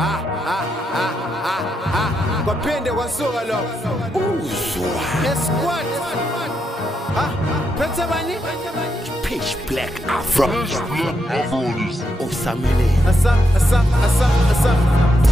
Ah, ah, ah, ah, ah. Kwapinde kwasuka lo. uzwa Esquad. Ah, phethe bani? pitch black afro usamele Asam, asam, asam, asam.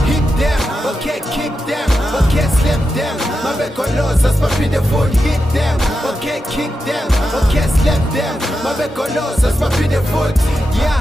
Hit them, okay, kick them, okay, slap them. Mabekolosa, spaphinde futhi hit them, okay, kick them, okay, slap them. Mabekolosa, spaphinde futhi. Yeah,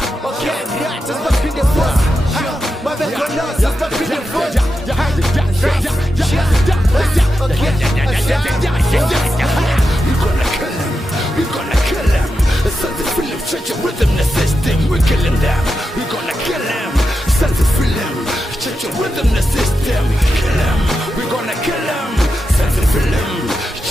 okay, right, spaphinde futhi. Ha, Mabekolosa, spaphinde futhi. Ha, We're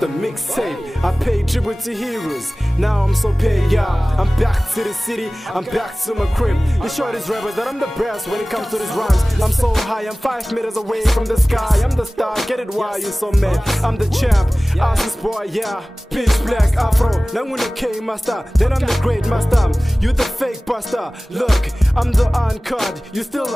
with the mixtape. I paid tribute to heroes. Now I'm so paid, yeah. I'm back to the city. I'm back to my crib. The shortest rappers that I'm the best when it comes to these rhymes. I'm so high, I'm five meters away from the sky. I'm the star, get it why you so mad. I'm the champ, Asus boy, yeah. Pitch black afro. Now when the K master, then I'm the great master. You the fake buster. Look, I'm the uncut. You still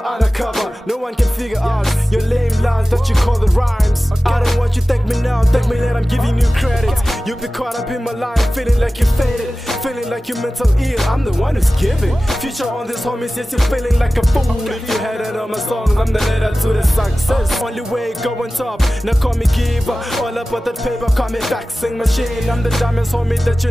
undercover. No one can figure out your lame lines that you call the rhymes. I don't want you thank me now, thank me later. I'm giving you credits. You be caught up in my life, feeling like you faded, feeling like you mental ill. I'm the one who's giving. Future on this homies, yes, you're feeling like a fool. If you had it on my songs, I'm the letter to the success. Only way going top. Now call me giver. All about that paper, call me faxing machine. I'm the diamonds, homie, that you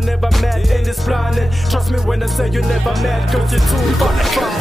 never met in this planet. Trust me when I say you never met, cause you're too far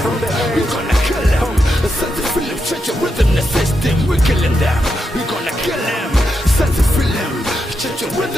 from the We're edge. gonna kill him. The Sons of feeling, church of rhythm, the system. We're killing them.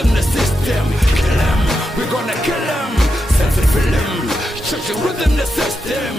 Rhythm, the system. Kill him. We're gonna kill him. Sons of Philip, church of rhythm, the system.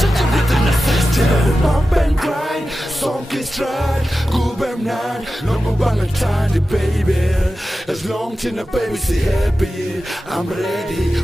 Church of rhythm, the system. Bump and grind, song is stride. Gubernad, number one and tiny baby. As long till the baby say happy, I'm ready.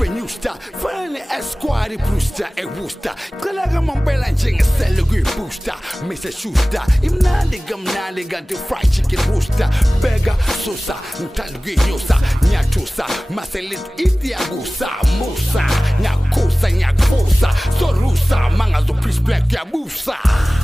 What's the color of a new star? Finally, a squad booster, a booster. Kalaga mambela njenge selo booster. Mr. Schuster, imnandi gamnandi ganti fried chicken booster. Bega susa, mtali gwe nyusa, nyatusa. Maselit iti agusa, musa. Nyakusa, nyakusa. Sorusa, manga zo priest black yabusa.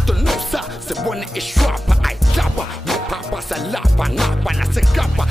Tonosa, se bone ishwapa, ay chapa. Wapapa sa lapa, ngapa na se kapa.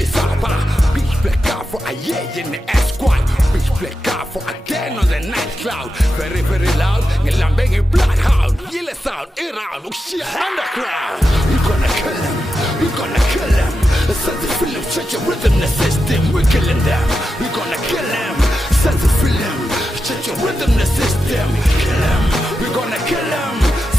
Nesmapa, e papa sa apa. Aliko apa, mwinchi sapa. Pitch black afro, aye in the squad. Pitch black afro, again on the night cloud. Very, very loud, ngelambe nge bloodhound. Yellow sound, around, oh shit, underground. We gonna kill him, we gonna kill him. The sons of Philip, church of rhythm, the system. We're killing them, we gonna kill him. Sons of Philip, church of rhythm, the system. Kill him, we gonna kill him.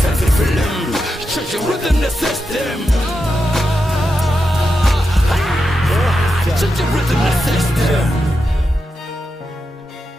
Sons of Philip, church of rhythm, the system.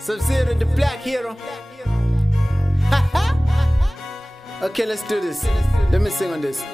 Sub-Zero, the black hero. okay, let's do this. Let me sing on this.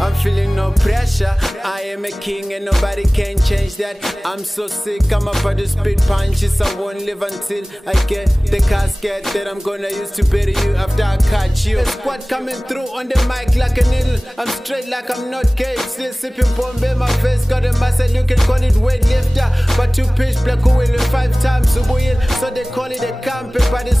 I'm feeling no pressure. I am a king and nobody can change that. I'm so sick, I'm about to spit punches. I won't live until I get the casket that I'm gonna use to bury you after I catch you. The squad coming through on the mic like a needle. I'm straight like I'm not gay. Still sipping Bombay, my face got a muscle. You can call it weightlifter. But two pitch black who will five times Subuyin. They call it a camping, but it's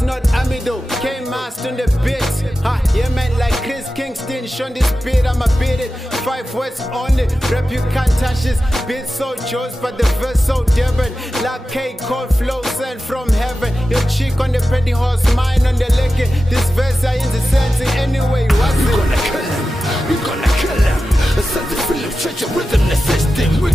not Amido. Came master on the beat. Ha, yeah, man, like Chris Kingston. Shon this beat, I'ma beat it. Five words only. Rap, you can't touch this. Beat so Jones, but the verse so different. Like cake, cold flow sent from heaven. Your cheek on the penny horse, mine on the leg. This verse I ain't the sense anyway. What's We it? gonna kill him. We gonna kill him. Sons of Philip, church of rhythm, the system. We're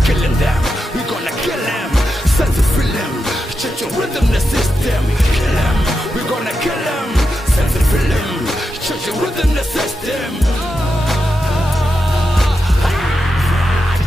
killing them. Gonna kill him. Sons of Philip, church of rhythm, the system. Kill him. We gonna kill him. Sons of Philip, church of rhythm, the system.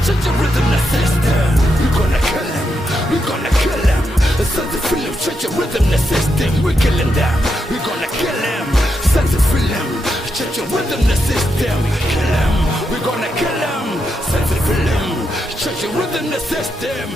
Church of rhythm, the system. We gonna kill him. We gonna kill him. The sons of Philip, church of rhythm, the system. We're killing them. We gonna kill him. Sons of Philip, church of rhythm, the system. Kill him. We gonna kill him. Sons of Philip, church of rhythm, the system.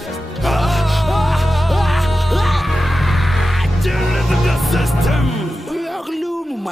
Ah,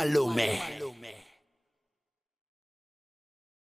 Salomé.